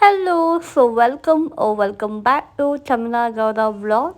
Hello so welcome oh welcome back to Chamana Gowda vlog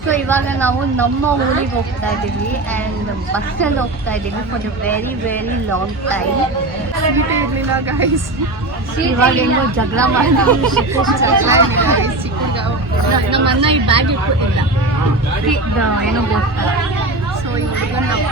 so ಇವಾಗ ನಾವು ನಮ್ಮ ಊರಿಗೆ ಹೋಗ್ತಾ ಇದ್ದೀವಿ ಆ್ಯಂಡ್ ಬಸ್ಸಲ್ಲಿ ಹೋಗ್ತಾ ಇದ್ದೀವಿ for a very very long time ಇರಲಿಲ್ಲ ಗೈಸ್ ಇವಾಗ ಹೆಂಗೋ ಜಗಳ ಮಾಡಿ ನಮ್ಮ ಅಣ್ಣ ಈ ಬ್ಯಾಗ್ ಇಟ್ಕೊಟ್ಟಿಲ್ಲ. ಏನೋ ಹೋಗ್ತಾ ಸೊ ಇವಾಗ ನಾವು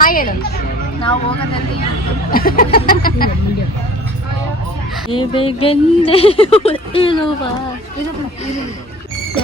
ಹಾಯ್ ಹೇಳು. ನಾವು ಹೋಗೋದಲ್ಲಿ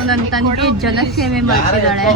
ನನ್ನ ತಂಗಿ ಜನಸೇವೆ ಮಾಡ್ತಿದ್ದಾಳೆ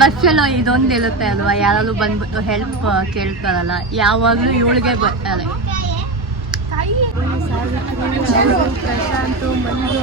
ಬಸ್ಸಲ್ಲೋ ಇದೊಂದು ಇರುತ್ತೆ ಅಲ್ವಾ? ಯಾರಾದ್ರೂ ಬಂದ್ಬಿಟ್ಟು ಹೆಲ್ಪ್ ಕೇಳ್ತಾರಲ್ಲ, ಯಾವಾಗಲೂ ಇವಳಿಗೆ ಬರ್ತಾರೆ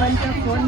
ಅಂತ ಫೋನ್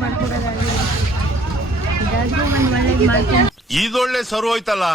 ಇದೊಳ್ಳೆ ಸರ್ವ್ ಹೋಯ್ತಲ್ಲ?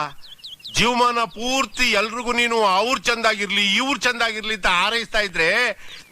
ಜೀವಮಾನ ಪೂರ್ತಿ ಎಲ್ರಿಗೂ ನೀನು ಅವ್ರು ಚಂದಾಗಿರ್ಲಿ ಇವ್ರು ಚಂದಾಗಿರ್ಲಿ ಅಂತ ಹಾರೈಸ್ತಾ ಇದ್ರೆ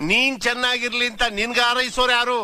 ನೀನ್ ಚೆನ್ನಾಗಿರ್ಲಿ ಅಂತ ನಿನ್ಗೆ ಹಾರೈಸೋರು ಯಾರು?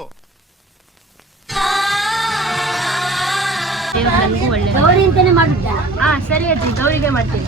ನನಗೂ ಒಳ್ಳೆ ಗೌರಿ ಅಂತಾನೆ ಮಾಡುತ್ತಾ ಹಾ ಸರಿ ಅಜ್ಜಿ ಗೌರಿಗೆ ಮಾಡ್ತೀನಿ.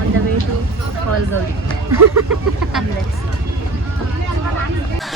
On the way to call Gauri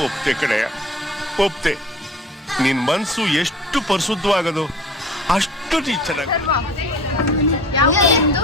ಒಪ್ತೆ ಕಡೆ ಒಪ್ತೆ. ನಿನ್ ಮನ್ಸು ಎಷ್ಟು ಪರಿಶುದ್ಧವಾಗದು ಅಷ್ಟು ನೀ ಚೆನ್ನಾಗಿ ಯಾವ ಎಂದು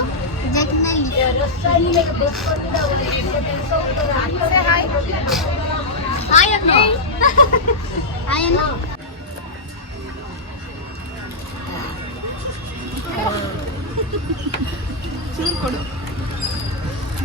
ಚೂರು ಕೊಡು.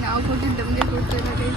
ನಾವು ಕೊಟ್ಟಿದ್ದು ನಮಗೆ ಕೊಡ್ತಾರೆ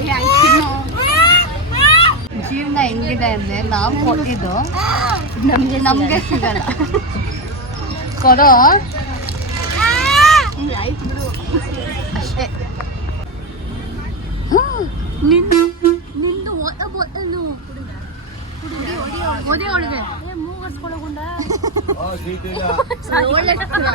ಗೈಸ್ ಜೀವನ ಹೆಂಗಿದೆ ಅಂದ್ರೆ ನಾವು ಕೊಟ್ಟಿದ್ದು ನಮ್ಗೆ ನಮಗೆ ಸಿಗಲ್ಲ. ಕೊಡೋ. ಅಷ್ಟೇ. ನಿಂದು ನಿಂದು ಒದ ಬೊಟ್ಟಲು ಒದೆ ಒಳಗೆ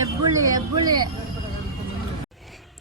ಎಬ್ಬುಳಿ ಎಬ್ಬುಳಿ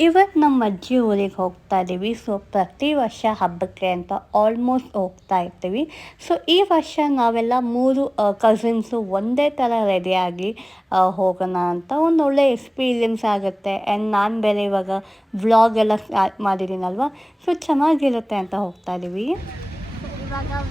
ಇವತ್ತು ನಮ್ಮ ಅಜ್ಜಿ ಊರಿಗೆ ಹೋಗ್ತಾ ಇದ್ದೀವಿ. ಸೊ ಪ್ರತಿ ವರ್ಷ ಹಬ್ಬಕ್ಕೆ ಅಂತ ಆಲ್ಮೋಸ್ಟ್ ಹೋಗ್ತಾ ಇರ್ತೀವಿ. ಸೊ ಈ ವರ್ಷ ನಾವೆಲ್ಲ ಮೂರು ಕಸಿನ್ಸು ಒಂದೇ ಥರ ರೆಡಿಯಾಗಿ ಹೋಗೋಣ ಅಂತ ಒಂದು ಒಳ್ಳೆ ಎಕ್ಸ್ಪೀರಿಯೆನ್ಸ್ ಆಗುತ್ತೆ. ಆ್ಯಂಡ್ ನಾನು ಬೇರೆ ಇವಾಗ ವ್ಲಾಗ್ ಎಲ್ಲ ಸ್ಟಾರ್ಟ್ ಮಾಡಿದ್ದೀನಲ್ವ? ಸೊ ಚೆನ್ನಾಗಿರುತ್ತೆ ಅಂತ ಹೋಗ್ತಾ ಇದ್ದೀವಿ. ಇವಾಗ ನಾವು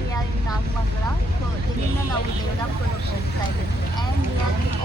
ದೇವರಾಪುರಕ್ಕೆ ಹೋಗ್ತಾ ಇದ್ದೀವಿ ಆ್ಯಂಡ್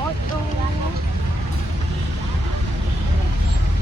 ಆಟೋ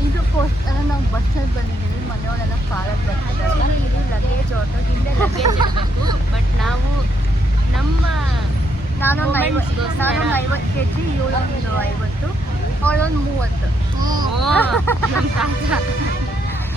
ಇದಕ್ಕೋಸ್ಕರ ನಾವು ಬಸ್ಸಲ್ಲಿ ಬಂದಿದ್ದೀವಿ ಮನೆಯವರೆಲ್ಲ ಕಾರಲ್ಲಿ ಬರ್ತಿದ್ದಾರೆ. ಇದು ಲಗೇಜ್ ಆಟೋ ಹಿಂದೆ ಲಗೇಜ್ ಇರಬೇಕು. ಬಟ್ ನಾವು ನಮ್ಮ ನಾನೊಂದು ಐವತ್ತು ನಾನೊಂದು ಐವತ್ತು ಕೆ ಜಿ ಇವಳೊಂದು ಐವತ್ತು ಅವಳೊಂದು ಮೂವತ್ತು.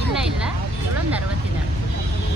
ಇಲ್ಲ ಇಲ್ಲ. ಇವಳೊಂದು ಅರವತ್ತಿನ.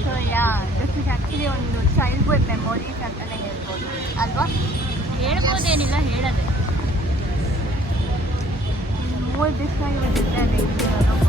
So ya this is actually ಒಂದು ಚೈಲ್ಡ್ಹುಡ್ ಮೆಮೊರೀಸ್ ಅಂತಲೇ ಹೇಳ್ಬೋದು. ಅಲ್ವಾ? ಹೇಳ್ಬೋದೇನಿಲ್ಲ ಹೇಳದೆ. ಮೂರು ದಿವಸ ಇವಾಗ ಜೊತೆ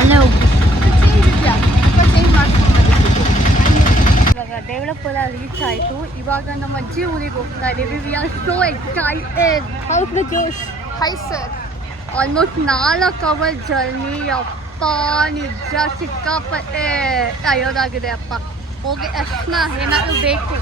ಅಲ್ಲೇ ಹೋಗಿ ಚೇಂಜ್ ಇದೆಯಾ ಸ್ವಲ್ಪ ಚೇಂಜ್ ಮಾಡ್ಕೊಂಡು ಇವಾಗ ದೇವಳಪುರ ರೀಚ್ ಆಯಿತು. ಇವಾಗ ನಮ್ಮ ಅಜ್ಜಿ ಊರಿಗೆ ಹೋಗ್ತಾ ಇದ್ದೀವಿ. We are so excited how the josh high sir almost ನಾಲ್ಕು ಅವರ್ ಜರ್ನಿ ಅಪ್ಪ ನಿಜ ಸಿಕ್ಕಾಪಟ್ಟೆ. ಅಯ್ಯೋದಾಗಿದೆ ಅಪ್ಪ. ಹೋಗಿ ಅಷ್ಟನ್ನ ಏನಾದರೂ ಬೇಕು.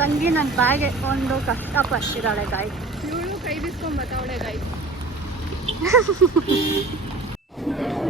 ತಂಗಿ ನನ್ನ ಬ್ಯಾಗ್ ಎತ್ಕೊಂಡು ಕಷ್ಟಪಡ್ತಿದ್ದಾಳೆ ಗಾಯ ಇವಳು ಕೈ ಬಿಸ್ಕೊಂಡ್ ಬರ್ತಾವಳೆ ಗೈಸ್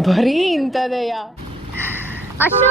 ಬರೀ ಇಂಥದೆಯಾ. ಅಶು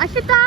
ಅಶಿತಾ.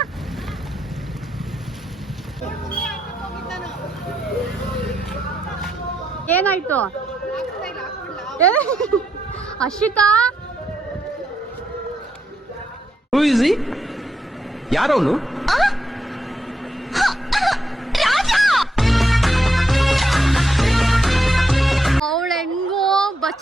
ಏನಾಯ್ತು? ಅಶಿತಾ. ಯಾರವನು?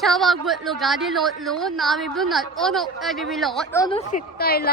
ಬಚಾವ್ ಆಗ್ಬಿಟ್ಲು ಗಾಡಿ ಲೋಟ್ಲು ನಾವಿಬ್ರು ನಡ್ಕೊಂಡು ಹೋಗ್ತಾ ಇದೀವಿ ಆಟೋನು ಸಿಗ್ತಾ ಇಲ್ಲ.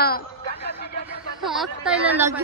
ಆಗ್ತಾ ಇಲ್ಲ ಲಗ್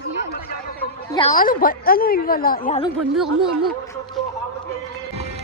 ಯಾರು ಬರ್ತಾನೂ ಇಲ್ವಲ್ಲ? ಯಾರು ಬಂದು ಅಮ್ಮ ಅಮ್ಮ.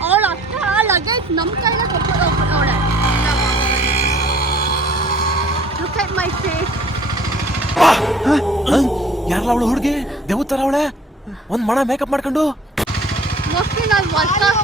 ಅವಳ ಅಕ್ಕ ಲಗೇಜ್ ನಮ್ಮ ಕೈಲ ಕೊಟ್ಕೊಂಡು ಹೋಗ್ಬಿಟ್ಟವಳೆ ಲುಕ್ ಅಟ್ ಮೈ ಫೇಸ್ ಯಾರಲ್ಲ ಅವಳು ಹುಡುಗಿ? ದೇವತರ ಅವಳೆ? ಒಂದ್ ಮಣ ಮೇಕಪ್ ಮಾಡ್ಕೊಂಡು? ಮೋಸ್ಟ್ಲಿ ನಾನು ವರ್ಕೌಟ್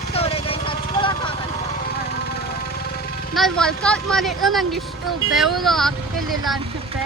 ನಾನು ವರ್ಕೌಟ್ ಮಾಡಿದ್ರು ನಂಗೆ ಇಷ್ಟು ಬೆವರು ಆಗ್ತಿರ್ಲಿಲ್ಲ ಅನ್ಸುತ್ತೆ.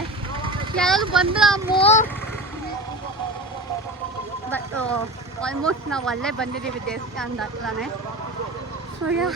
ಯಾರು ಬಂದ್ರೆ ಅಮ್ಮೋ. ಬಟ್ ಆಲ್ಮೋಸ್ಟ್ ನಾವು ಅಲ್ಲೇ ಬಂದಿದ್ದೀವಿ ದೇವಸ್ಥಾನದ ಹತ್ರನೇ ಸೊ ಯಾ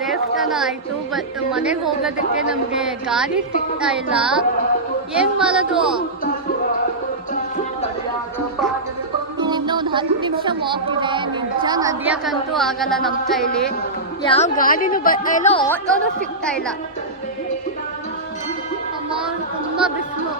ದೇವಸ್ಥಾನ ಆಯಿತು ಬಟ್ ಮನೆಗೆ ಹೋಗೋದಕ್ಕೆ ನಮಗೆ ಗಾಡಿ ಸಿಗ್ತಾ ಇಲ್ಲ. ಏನು ಮಾಡೋದು? ಒಂದು ಹತ್ತು ನಿಮಿಷ ವಾಕ್ ಇದೆ. ನಿಜ ನದಿಯಕ್ಕಂತೂ ಆಗಲ್ಲ ನಮ್ಮ ಕೈಲಿ. ಯಾವ ಗಾಡಿನೂ ಬರ್ತಾ ಇಲ್ಲ, ಆಟೋನು ಸಿಗ್ತಾ ಇಲ್ಲ. ಅಮ್ಮ, ತುಂಬ ಬಿಸಿಲು.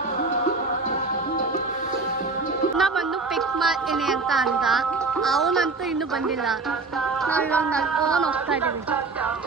ನಾ ಬಂದು ಪಿಕ್ ಮಾಡ್ತೀನಿ ಅಂತ ಅಂದ. ಅವನಂತೂ ಇನ್ನೂ ಬಂದಿಲ್ಲ. ನಾವು ಇವಾಗ ನಡ್ಕೊಂಡು ಹೋಗ್ತಾ ಇದ್ದೀವಿ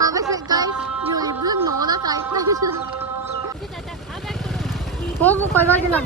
ಆಮೇಲೆ ಗಾಯ್ಸ್ ಇವರಿಬ್ರು ನೋಡಕ್ ಆಯ್ತಾ ಇಲ್ಲ. ಹೋಗು, ಪರವಾಗಿಲ್ಲ.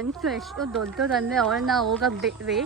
ಮನ್ಸು ಎಷ್ಟು ದೊಡ್ಡದಂದರೆ ಅವಳನ್ನ ಹೋಗಕ್ ಬಿಟ್ವಿ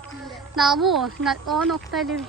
ನಾವು ನಡ್ಕೊಂಡು ಹೋಗ್ತಾ ಇದೀವಿ.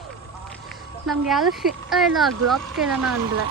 ನಮ್ಗೆ ಯಾರು ಸಿಗ್ತಾ ಇಲ್ಲ ಗ್ಲಾಪ್ ಕೇಳೋಣ ಅಂದ್ರೆ.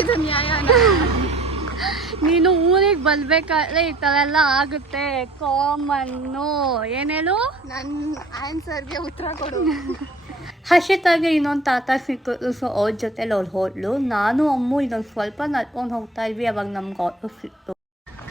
ಇದು ನ್ಯಾಯನ ನೀನು ಊರಿಗೆ ಬರ್ಬೇಕಾದ್ರೆ ಈ ಥರ ಎಲ್ಲ ಆಗುತ್ತೆ. ಕಾಮನ್ನು ಏನೇಳು ನನ್ನ ಆನ್ಸರ್ಗೆ ಉತ್ತರ ಕೊಡು. ಹರ್ಷಿತಾಗೆ ಇನ್ನೊಂದು ತಾತ ಸಿಕ್ಕಿದ್ರು ಸೊ ಅವ್ರ ಜೊತೆಲಿ ಅವ್ರು ಹೋದ್ಲು. ನಾನು ಅಮ್ಮು ಇನ್ನೊಂದು ಸ್ವಲ್ಪ ನಡ್ಕೊಂಡು ಹೋಗ್ತಾ ಇದ್ವಿ ಅವಾಗ ನಮ್ಗೆ ಆಟೋ ಸಿಕ್ತು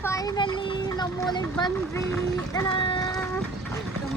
ಫೈನಲಿ ನಮ್ಮ ಊರಿಗೆ ಬಂದ್ವಿ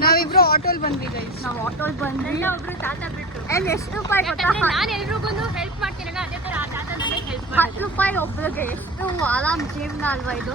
ನಾವಿಬ್ರು ಆಟೋಲ್ ಬಂದ್ವಿ ಗೈಸ್ ನಾವು ಆಟೋಲ್ ಬಂದ್ವಿ. ಒಬ್ರು ತಾತ ಬಿಟ್ಟು ಏನು ಎಷ್ಟು ರೂಪಾಯಿ ಗೊತ್ತಾ? ನಾನು ಎಲ್ರಿಗೂ ಹೆಲ್ಪ್ ಮಾಡ್ತೀನಲ್ಲ ಅದೇ ತರ ಆ ತಾತ ನನಗೆ ಹೆಲ್ಪ್ ಮಾಡಿ ಹತ್ತು ರೂಪಾಯಿ ಒಬ್ರಿಗೆ. ಎಷ್ಟು ಆರಾಮ್ ಜೀವನ ಅಲ್ವಾ ಇದು?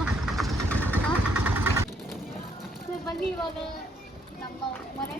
ಬನ್ನಿ ಇವಾಗ ನಮ್ಮ ಮನೆ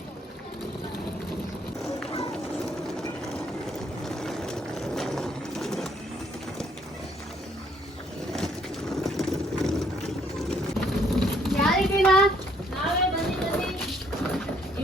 ಯಾರಿದ್ದೀರಾ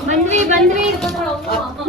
ಬಂದ್ವಿ ಬಂದ್ವಿ.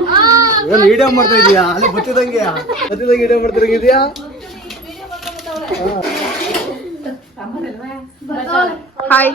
ಆ, ಏನು ವಿಡಿಯೋ ಮಾಡ್ತಾ ಇದೀಯಾ? ಅಲ್ಲಿ ಬತ್ತಿದಂಗೆ ಬತ್ತಿದಂಗೆ ವಿಡಿಯೋ ಮಾಡ್ತಿರಂಗಿದ್ಯಾ? ಹಾಯ್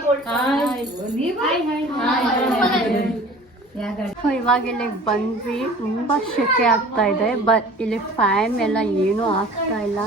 ಸೊ ಇವಾಗ ಇಲ್ಲಿಗೆ ಬಂದ್ವಿ. ತುಂಬ ಶೆಕೆ ಆಗ್ತಾ ಇದೆ ಬಟ್ ಇಲ್ಲಿ ಫ್ಯಾನ್ ಎಲ್ಲ ಏನೂ ಆಗ್ತಾ ಇಲ್ಲ.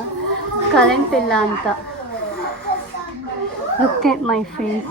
ಕರೆಂಟ್ ಇಲ್ಲ ಅಂತ. ಓಕೆ ಮೈ ಫೇಸ್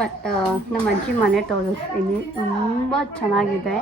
ಬಟ್ ನಮ್ಮ ಅಜ್ಜಿ ಮನೆ ತೋರಿಸ್ತೀನಿ. ತುಂಬ ಚೆನ್ನಾಗಿದೆ.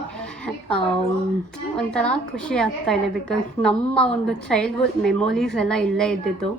ಒಂಥರ ಖುಷಿ ಆಗ್ತಾ ಇದೆ ಬಿಕಾಸ್ ನಮ್ಮ ಒಂದು ಚೈಲ್ಡ್ಹುಡ್ ಮೆಮೊರೀಸ್ ಎಲ್ಲ ಇಲ್ಲೇ ಇದ್ದಿದ್ದು.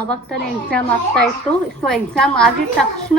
ಅವಾಗ ತಾನೇ ಎಕ್ಸಾಮ್ ಆಗ್ತಾ ಇತ್ತು. ಸೊ ಎಕ್ಸಾಮ್ ಆಗಿದ ತಕ್ಷಣ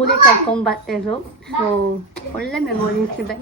ಊರಿಗೆ ಕರ್ಕೊಂಬರ್ತಿದ್ರು ಸೊ ಒಳ್ಳೆ ಮೆಮೊರೀಸ್ ಇದೆ.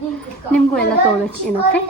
ನಿಮಗೂ ಎಲ್ಲ ತೋರಿಸ್ತೀನಿ ಓಕೆ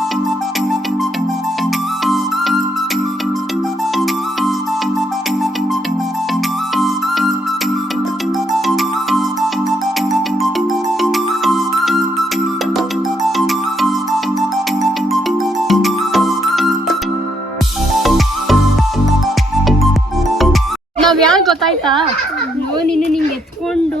ಗೊತ್ತಾಯ್ತಾ ನಿನ್ನ ನಿಂಗೆ ಎತ್ಕೊಂಡು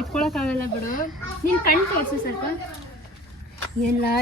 ಎತ್ಕೊಳಕ್ಕಾಗಲ್ಲ ಬಿಡು ನಿನ್ ಕಣ್ ತೋರ್ಸು ಸ್ವಲ್ಪ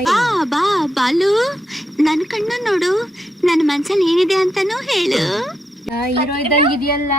ಬಾ ಬಾ ಬಾಲು ನನ್ನ ಕಣ್ಣ ನೋಡು ನನ್ನ ಮನ್ಸಲ್ಲಿ ಏನಿದೆ ಅಂತಾನು ಹೇಳು ಹೀರೋ ಇದ್ದಂಗಿದೆಯಲ್ಲ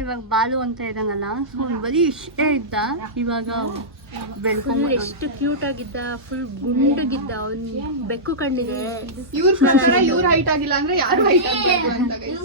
ಇವಾಗ ಬಾಲು ಅಂತ ಇದ್ದಂಗಲ್ಲ ಸೊ ಬರೀ ಇಷ್ಟೇ ಇದ್ದ ಇವಾಗ ಬೆಳ್ಕೊಂಡ್ ಎಷ್ಟು ಕ್ಯೂಟ್ ಆಗಿದ್ದ ಫುಲ್ ಗುಂಡಗಿದ್ದ ಅವ್ನ್ ಬೆಕ್ಕು ಕಣ್ಣಿಗೆ. ಇವ್ರ ಪ್ರಕಾರ ಇವ್ರ ಹೈಟ್ ಆಗಿಲ್ಲ ಅಂದ್ರೆ ಯಾರು ಹೈಟ್ ಆಗ್ಬೇಕು ಅಂತ guys.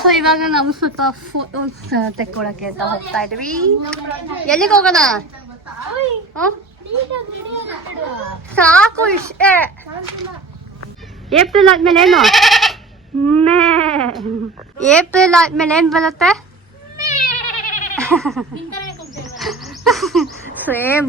ಸೊ ಇವಾಗ ನಾವು ಸುತ್ತ ಫೋಟೋಸ್ ತೆಕ್ಕೊಳಕ್ಕೆ ಅಂತ ಹೋಗ್ತಾ ಇದ್ವಿ. ಎಲ್ಲಿಗೆ ಹೋಗೋಣ? ಸಾಕು ಇಷ್ಟೇ ಏಪ್ರಿಲ್ ಆದ್ಮೇಲೆ ಏನು ಏಪ್ರಿಲ್ ಆದ್ಮೇಲೆ ಏನ್ ಬರುತ್ತೆ ಸೇಮ್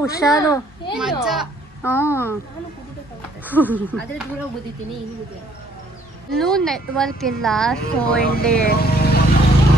ಹುಷಾರು ಇಲ್ಲಿ ನೆಟ್ವರ್ಕ್ ಇಲ್ಲ ಸೊ ಇಲ್ಲಿ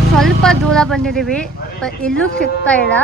ಸ್ವಲ್ಪ ದೂರ ಬಂದಿದ್ದೀವಿ ಇಲ್ಲೂ ಸಿಗ್ತಾ ಇಲ್ಲ.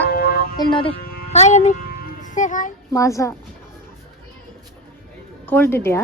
ಇಲ್ಲಿ ನೋಡಿ. ಹಾಯ್ ಅನ್ನಿ ಹಾಯ್ ಮಾಜಾ ಕೋಲ್ಡ್ ಇದೆಯಾ?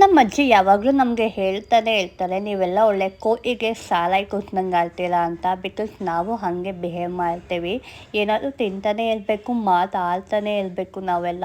ನಮ್ಮ ಅಜ್ಜಿ ಯಾವಾಗಲೂ ನಮಗೆ ಹೇಳ್ತಾನೆ ಹೇಳ್ತಾರೆ ನೀವೆಲ್ಲ ಒಳ್ಳೆ ಕೋಟಿಗೆ ಸಾಲ ಕೂತ್ನಂಗೆ ಆಡ್ತೀರಾ ಅಂತ ಬಿಕಾಸ್ ನಾವು ಹಾಗೆ ಬಿಹೇವ್ ಮಾಡ್ತೀವಿ. ಏನಾದರೂ ತಿಂತಾನೆ ಇರಬೇಕು ಮಾತು ಆಡ್ತಾನೆ ಇರಬೇಕು ನಾವೆಲ್ಲ.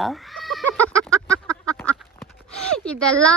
ಇದೆಲ್ಲ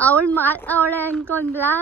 ಅವಳು ಮಾ ಅವಳೆ ಅನ್ಕೊಂಡ್ಲಾ?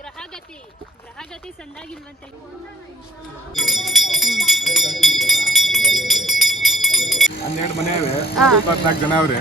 ಗ್ರಹಗತಿ ಗ್ರಹಗತಿ ಸಂದಾಗಿಲ್ವಂತೆ. ಹನ್ನೆರಡು ಮನೆ ಇವೆ. ಇಪ್ಪತ್ನಾಲ್ಕು ಜನ ಅವ್ರೆ.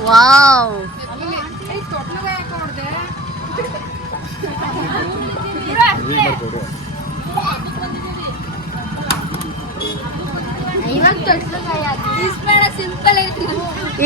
ವಾವ್.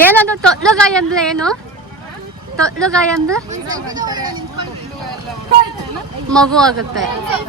ಏನದು ತೊಟ್ಲುಗಾಯಿ ಅಂದ್ರೆ ಏನು? ತೊಟ್ಲುಗಾಯಿ ಅಂದ್ರೆ? ಮಗು ಆಗುತ್ತೆ.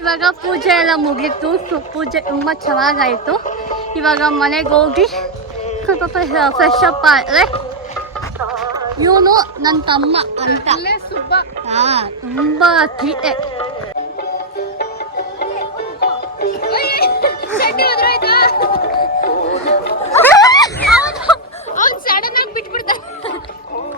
ಇವಾಗ ಪೂಜೆ ಎಲ್ಲ ಮುಗೀತು. ಸೊ ಪೂಜೆ ತುಂಬ ಚೆನ್ನಾಗಾಯಿತು. ಇವಾಗ ಮನೆಗೆ ಹೋಗಿ ಸ್ವಲ್ಪ ಫ್ರೆಶ್ ಅಪ್ ಆದರೆ ಇವನು ನನ್ನ ತಮ್ಮ ಅಂತ. ಹಾ ತುಂಬ ತೀಟೆ.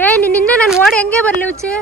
ಏ ನಿನ್ನಿಂದ ನಾನು ಓಡಿ ಹೆಂಗೆ ಬರಲಿ ಉಚ್ಚೆ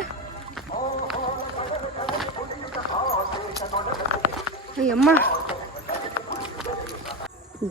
ಅಯ್ಯಮ್ಮ.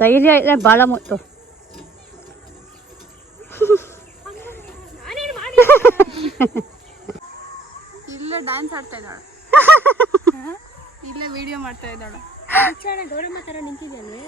ಧೈರ್ಯ ಇದೆ ಭಾಳ ಮುಟ್ಟು ಇಲ್ಲೇ ಡ್ಯಾನ್ಸ್ ಆಡ್ತಾ ಇದ್ದಾಳೆ. ಇಲ್ಲೇ ವಿಡಿಯೋ ಮಾಡ್ತಾ ಇದ್ದಾಳೆ. ಗೌರಮ್ಮ ತರ ನಿಂತಿದ್ಯಲ್ವೇ?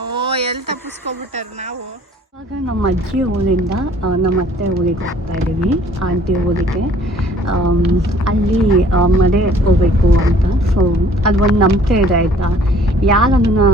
ಓ ಎಲ್ಲಿ ತಪ್ಪಿಸ್ಕೊಬಿಟ್ಟಾರ ನಾವು? ಇವಾಗ ನಮ್ಮ ಅಜ್ಜಿ ಊರಿಂದ ನಮ್ಮ ಅತ್ತೆ ಊರಿಗೆ ಹೋಗ್ತಾ ಇದ್ದೀವಿ, ಆಂಟಿ ಊರಿಗೆ. ಅಲ್ಲಿ ಮದುವೆ ಹೋಗ್ಬೇಕು ಅಂತ. ಸೊ ಅದೊಂದು ನಂಬಿಕೆ ಇದೆ ಆಯಿತಾ? ಯಾರು ಅದನ್ನು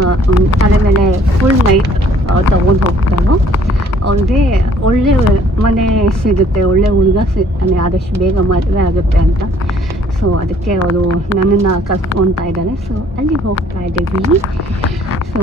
ತಲೆ ಮೇಲೆ ಫುಲ್ ನೈಟ್ ತೊಗೊಂಡು ಹೋಗ್ತಾರೋ, ಅವ್ರಿಗೆ ಒಳ್ಳೆ ಮನೆ ಸಿಗುತ್ತೆ, ಒಳ್ಳೆ ಹುಡುಗ ಸಿಗ್ತಾನೆ ಆದಷ್ಟು ಬೇಗ ಮದುವೆ ಆಗುತ್ತೆ ಅಂತ. ಸೊ ಅದಕ್ಕೆ ಅವರು ನನ್ನನ್ನು ಕರ್ಕೊತಾ ಇದ್ದಾರೆ. ಸೊ ಅಲ್ಲಿಗೆ ಹೋಗ್ತಾ ಇದ್ದೀವಿ. ಸೊ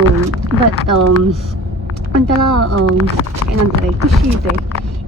ಬಟ್ ಒಂಥರ ಏನಂತಾರೆ ಖುಷಿ ಇದೆ.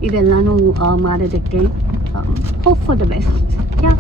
ಇದೆಲ್ಲನೂ ಮಾಡೋದಕ್ಕೆ hope for the best yeah?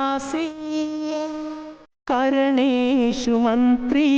न्यासी कर्णेशु मंत्री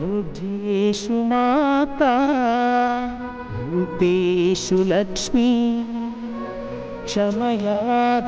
बुद्धेशु माता रूपेशु लक्ष्मी क्षमया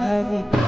भवति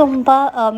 ತುಂಬ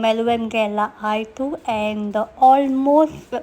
ಮೆಲುವಂಗೆ ಎಲ್ಲ ಆಯಿತು ಆ್ಯಂಡ್ ಆಲ್ಮೋಸ್ಟ್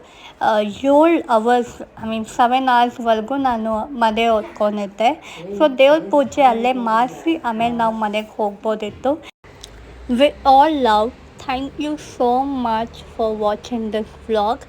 ಏಳು ಅವರ್ಸ್ ಐ ಮೀನ್ ಸೆವೆನ್ ಅವರ್ಸ್ವರೆಗೂ ನಾನು ಮನೆ ಓದ್ಕೊಂಡಿದ್ದೆ ಸೊ ದೇವ್ರ ಪೂಜೆ ಅಲ್ಲೇ ಮಾಡಿಸಿ ಆಮೇಲೆ ನಾವು ಮನೆಗೆ ಹೋಗ್ಬೋದಿತ್ತು. We all love thank you so much for watching this vlog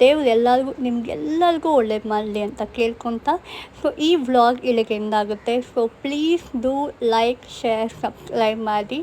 ದೇವ್ರು ಎಲ್ಲರಿಗೂ ನಿಮ್ಗೆಲ್ಲರಿಗೂ ಒಳ್ಳೇದು ಮಾಡಲಿ ಅಂತ ಕೇಳ್ಕೊತ ಸೊ ಈ ವ್ಲಾಗ್ ಇಲ್ಲಿಗೆ ಎಂದಾಗುತ್ತೆ so please do like share subscribe ಮಾಡಿ.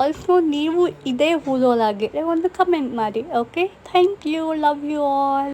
ಆಲ್ಸೋ ನೀವು ಇದೇ ಹೂಲೋಲಾಗಿದ್ದರೆ ಒಂದು ಕಮೆಂಟ್ ಮಾಡಿ okay thank you love you all